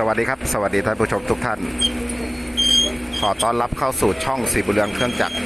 สวัสดีครับ สวัสดีท่านผู้ชมทุกท่าน ขอต้อนรับเข้าสู่ช่องสีบุเรืองเครื่องจักร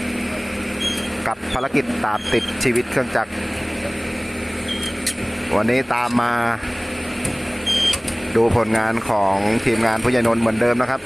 กับภารกิจตามติดชีวิตเครื่องจักร วันนี้ตามมาดูผลงานของทีมงานผู้ใหญ่นนท์เหมือนเดิมนะครับ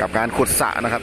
กับการขุดสระนะครับ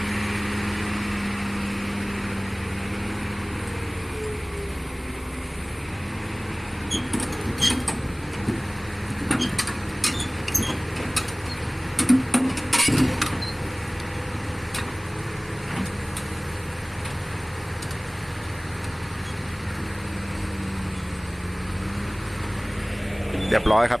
เรียบร้อยครับ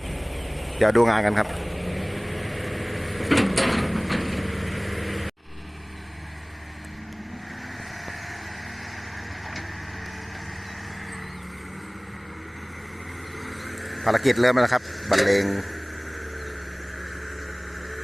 เดี๋ยวดูงานกันครับภารกิจเริ่มแล้วครับบรรเลง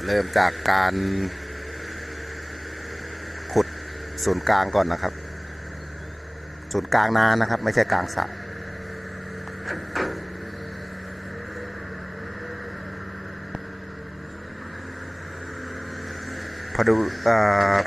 เริ่มจากการ ขุดศูนย์กลางก่อนนะครับ ศูนย์กลางนานะครับ ไม่ใช่กลางสระ พอดูอ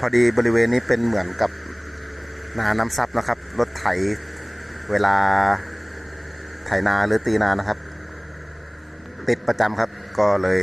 พอดีบริเวณนี้เป็นเหมือนกับนาน้ำซับนะครับ รถไถเวลาไถนาหรือตีนานะครับ ติดประจำครับก็เลย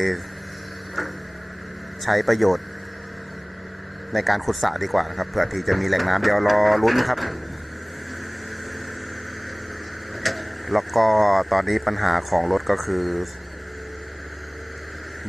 ใช้ประโยชน์ ในการขุดสระดีกว่านะครับเพื่อที่จะมีแหล่งน้ำเดี๋ยวรอลุ้นครับ แล้วก็ตอนนี้ปัญหาของรถก็คือ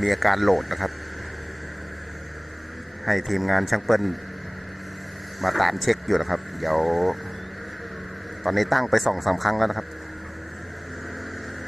มีอาการโหลดนะครับ ให้ทีมงานช่างเปิ้ลมาตามเช็คอยู่นะครับ เดี๋ยว ตอนนี้ตั้งไปสองสามครั้งแล้วนะครับ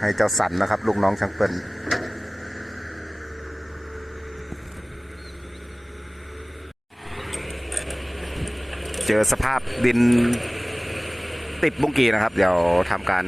ให้เจ้าสันนะครับ ลูกน้องช่างเปิ้ลเจอสภาพดินติดบุ้งกีนะครับ เดี๋ยวทำการ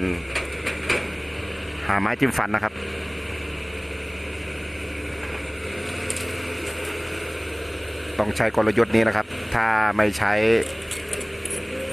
หาไม้จิ้มฟันนะครับ ต้องใช้กลยุทธ์นี้นะครับ ถ้าไม่ใช้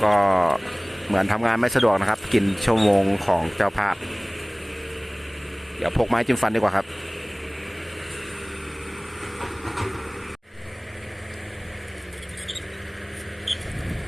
ก็เหมือนทำงานไม่สะดวกนะครับ กินชั่วโมงของเจ้าภาพ เดี๋ยวพกไม้จิ้มฟันดีกว่าครับ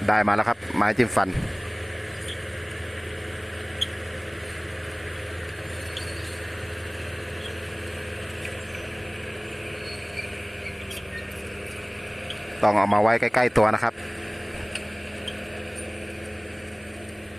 ได้มาแล้วครับ ไม้จิ้มฟัน ต้องเอามาไว้ใกล้ ๆ ตัวนะครับ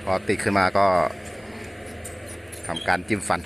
พอติดขึ้นมาก็ทำการจิ้มฟัน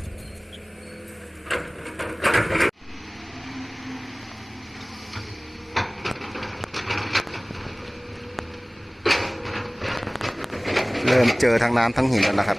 เริ่มเจอทั้งน้ำทั้งหินแล้วนะครับ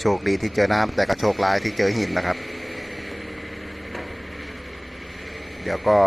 โชคดีที่เจอน้ำแต่ก็โชคร้ายที่เจอหินนะครับ เดี๋ยวก็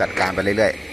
จัดการไปเรื่อยๆ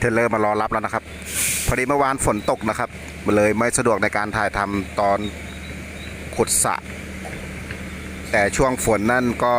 เทเลอร์มารอรับแล้วนะครับ พอดีเมื่อวานฝนตกนะครับเลยไม่สะดวกในการถ่ายทำตอนขุดสระแต่ช่วงฝนนั่นก็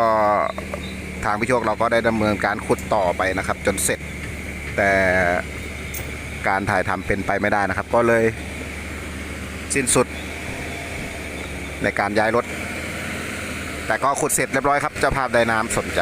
ทางพิโชคเราก็ได้ดำเนินการขุดต่อไปนะครับ จนเสร็จ แต่การถ่ายทำเป็นไปไม่ได้นะครับ ก็เลยสิ้นสุดในการย้ายรถ แต่ก็ขุดเสร็จเรียบร้อยครับเจ้าภาพได้น้ำสนใจ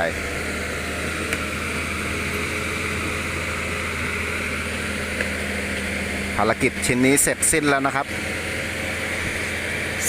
ภารกิจชิ้นนี้เสร็จสิ้นแล้วนะครับ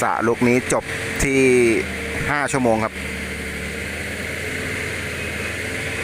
สะลูกนี้จบที่ 5 ชั่วโมงครับ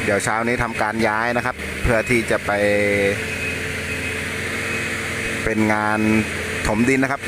เดี๋ยวเช้านี้ทำการย้ายนะครับ เพื่อที่จะไป เป็นงานถมดินนะครับ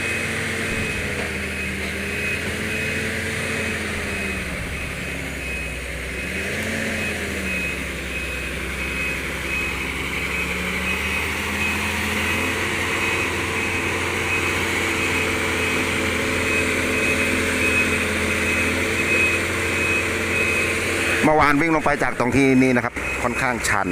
มื่อวานวิ่งลงไปจากตรงที่นี่นะครับ ค่อนข้างชัน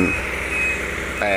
แต่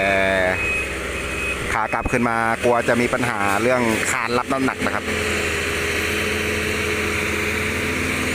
ขากลับขึ้นมากลัวจะมีปัญหาเรื่องคานรับน้ำหนักนะครับ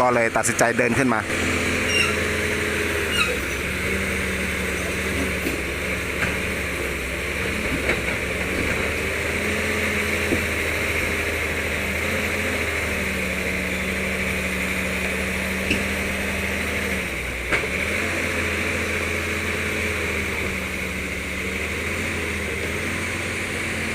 ก็เลยตัดสินใจเดินขึ้นมา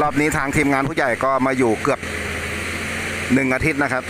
รอบนี้ทางทีมงานผู้ใหญ่ก็มาอยู่เกือบหนึ่งอาทิตย์นะครับ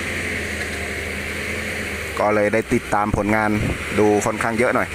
ก็เลยได้ติดตามผลงานดูค่อนข้างเยอะหน่อย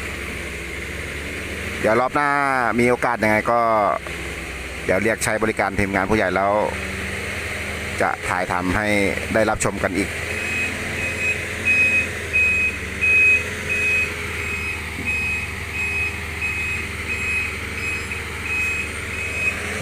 เดี๋ยวรอบหน้ามีโอกาสยังไงก็ เดี๋ยวเรียกใช้บริการทีมงานผู้ใหญ่แล้ว จะถ่ายทำให้ได้รับชมกันอีก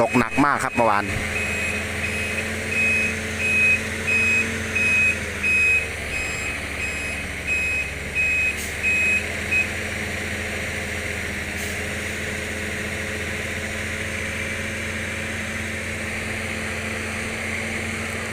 ตกหนักมากครับเมื่อวาน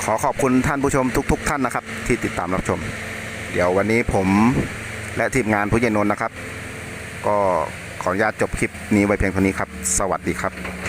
ขอขอบคุณท่านผู้ชมทุกๆท่านนะครับ ที่ติดตามรับชม เดี๋ยววันนี้ผมและทีมงานผู้ใหญ่นนท์นะครับ ก็ขออนุญาตจบคลิปนี้ไว้เพียงเท่านี้ครับ สวัสดีครับ